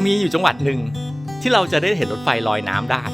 จะมีอยู่จังหวัดหนึ่งที่เราจะได้เห็นรถไฟลอยน้ำได้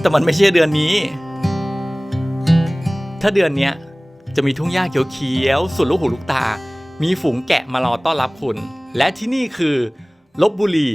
แต่มันไม่ใช่เดือนนี้ ถ้าเดือนเนี้จะมีทุ่งหญ้าเขียวๆสุดลูกหูลูกตา มีฝูงแกะมารอต้อนรับคุณ และที่นี่คือลบบุรี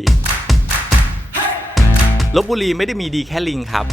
ลบบุรีไม่ได้มีดีแค่ลิงครับ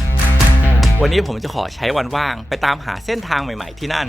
วันนี้ผมจะขอใช้วันว่าง ไปตามหาเส้นทางใหม่ ๆ ที่นั่น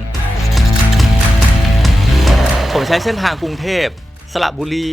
ผมใช้เส้นทางกรุงเทพสระบุรี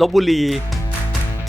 ลบบุรี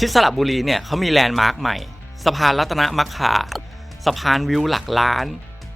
ที่สระบุรีเนี่ยเขามีแลนด์มาร์คใหม่สะพานรัตนมัคคาสะพานวิวหลักล้าน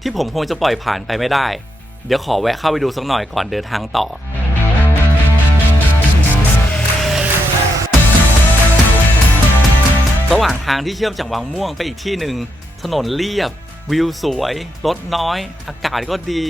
ที่ผมคงจะปล่อยผ่านไปไม่ได้ เดี๋ยวขอแวะเข้าไปดูสักหน่อยก่อนเดินทางต่อระหว่างทางที่เชื่อมจากวังม่วงไปอีกที่หนึ่ง ถนนเรียบ วิวสวย รถน้อย อากาศก็ดี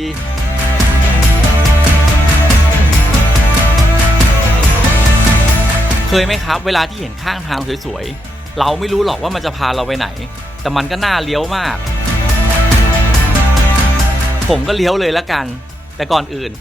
ยไหมครับ เวลาที่เห็นข้างทางสวยๆ เราไม่รู้หรอกว่ามันจะพาเราไปไหน แต่มันก็น่าเลี้ยวมาก ผมก็เลี้ยวเลยละกัน แต่ก่อนอื่น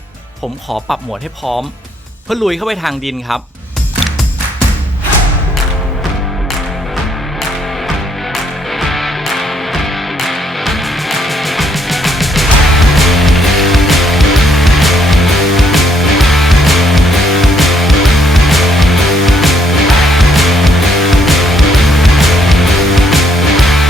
ผมขอปรับโหมดให้พร้อม เพื่อลุยเข้าไปทางดินครับ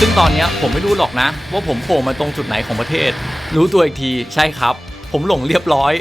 ซึ่งตอนนี้ผมไม่รู้หรอกนะ ว่าผมโผล่มาตรงจุดไหนของประเทศ รู้ตัวอีกทีใช่ครับ ผมหลงเรียบร้อย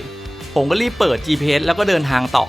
ผมก็รีบเปิด GPS แล้วก็เดินทางต่อ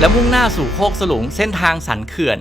แล้วมุ่งหน้าสู่โคกสลุงเส้นทางสันเขื่อน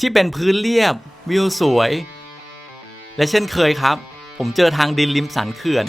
ที่เป็นพื้นเรียบ วิวสวย และเช่นเคยครับ ผมเจอทางดินริมสันเขื่อน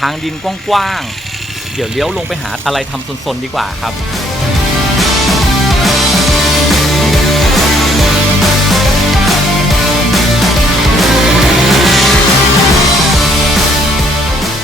ทางดินกว้างๆเดี๋ยวเลี้ยวลงไปหาอะไรทำซนๆดีกว่าครับ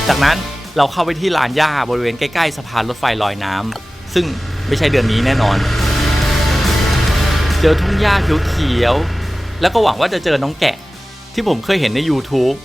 จากนั้นเราเข้าไปที่ลานหญ้าบริเวณใกล้ๆสะพานรถไฟลอยน้ำซึ่งไม่ใช่เดือนนี้แน่นอน เจอทุ่งหญ้าเขียวๆแล้วก็หวังว่าจะเจอน้องแกะ ที่ผมเคยเห็นใน YouTube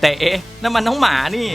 แต่เอ๊ะนั่นมันน้องหมานี่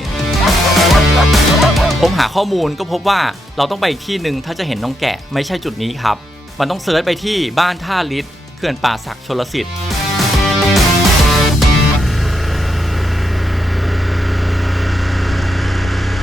ผมหาข้อมูลก็พบว่าเราต้องไปอีกที่หนึ่งถ้าจะเห็นน้องแกะไม่ใช่จุดนี้ครับ มันต้องเซิร์ชไปที่บ้านท่าลิศเขื่อนป่าศักดิ์ชลสิทธิ์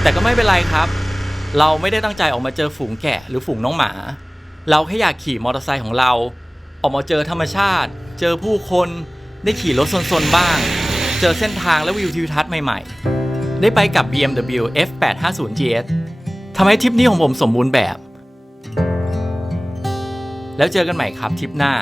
แต่ก็ไม่เป็นไรครับ เราไม่ได้ตั้งใจออกมาเจอฝูงแกะหรือฝูงน้องหมา เราแค่อยากขี่มอเตอร์ไซค์ของเรา ออกมาเจอธรรมชาติ เจอผู้คน ได้ขี่รถซนๆบ้าง เจอเส้นทางและวิวทิวทัศน์ใหม่ๆ ได้ไปกับ BMW F850 GS ทำให้ทริปนี้ของผมสมบูรณ์แบบ แล้วเจอกันใหม่ครับทริปหน้า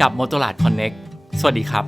กับ m o t o r a d Connect สวัสดีครับ